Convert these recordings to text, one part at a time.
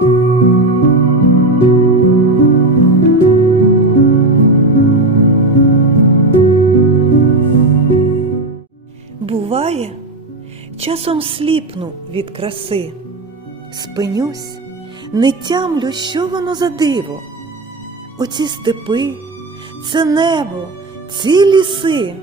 Буває, часом сліпну від краси, спинюсь, не тямлю, що воно за диво. Оці степи, це небо, ці ліси,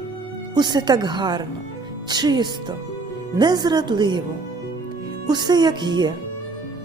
усе так гарно, чисто, незрадливо, усе як є.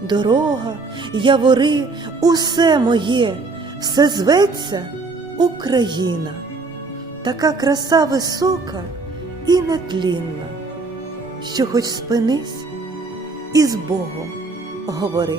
Дорога, явори, усе моє, все зветься Україна. Така краса висока і нетлінна, що хоч спинись і з Богом говори.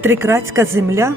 Трикратська земля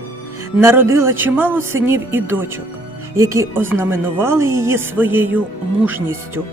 народила чимало синів і дочок, які ознаменували її своєю мужністю,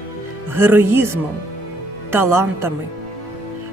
героїзмом, талантами.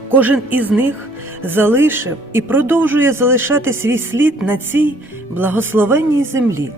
Кожен із них залишив і продовжує залишати свій слід на цій благословенній землі.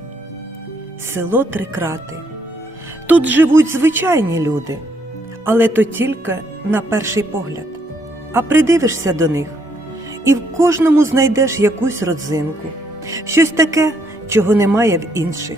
Село Трикрати. Тут живуть звичайні люди, але то тільки на перший погляд. А придивишся до них, і в кожному знайдеш якусь родзинку, щось таке, чого немає в інших.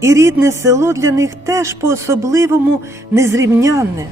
І рідне село для них теж по-особливому незрівнянне,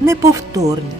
неповторне.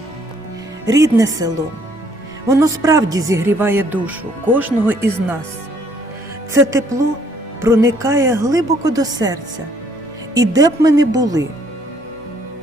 Рідне село, воно справді зігріває душу кожного із нас. Це тепло проникає глибоко до серця, і де б ми не були,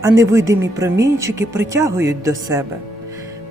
а невидимі промінчики притягують до себе,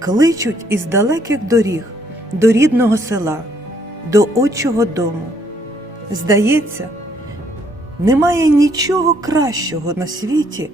кличуть із далеких доріг до рідного села, до отчого дому. Здається, немає нічого кращого на світі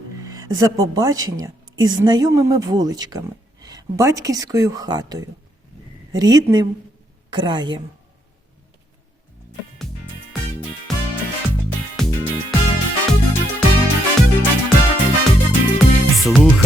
за побачення із знайомими вуличками, батьківською хатою, рідним краєм.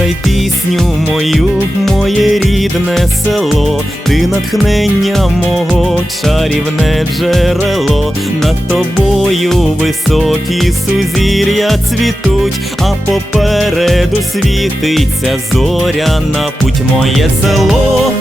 Слухай пісню мою, моє рідне село, ти натхнення мого, чарівне джерело, над тобою високі сузір'я цвітуть, а попереду світиться зоря на путь моє село,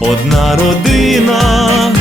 одна родина.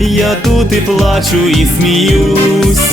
Я тут і плачу, і сміюсь,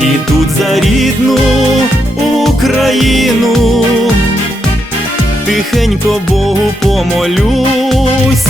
і тут за рідну Україну, тихенько Богу помолюсь,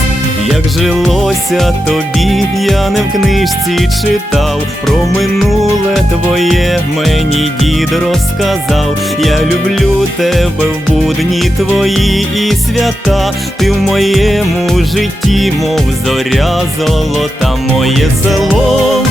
як жилося тобі, я не в книжці читав, про минуле твоє мені дід розказав. Я люблю тебе в будні твої і свята, ти в моєму житті, мов зоря золота, моє село,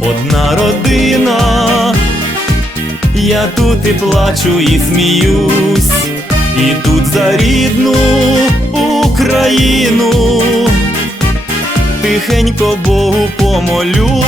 одна родина. Я тут і плачу, і сміюсь, і тут за рідну Україну, тихенько Богу помолюсь.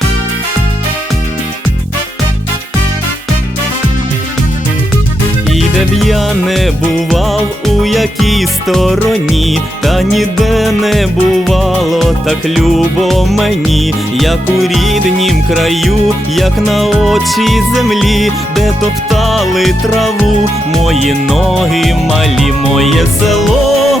І де б я не бував, у якій стороні, та ніде не бувало так любо мені, як у ріднім краю, як на очі землі, де топтали траву, мої ноги малі, моє село,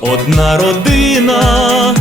одна родина.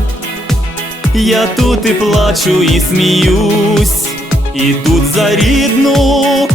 Я тут і плачу, і сміюсь, і тут за рідну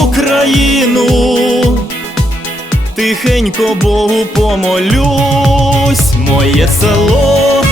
Україну, тихенько Богу помолюсь, моє село,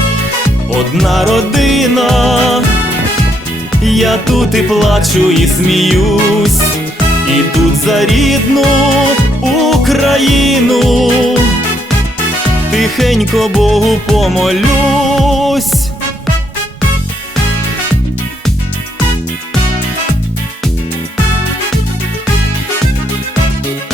одна родина, я тут і плачу, і сміюсь, і тут за рідну Україну, тихенько Богу помолюсь.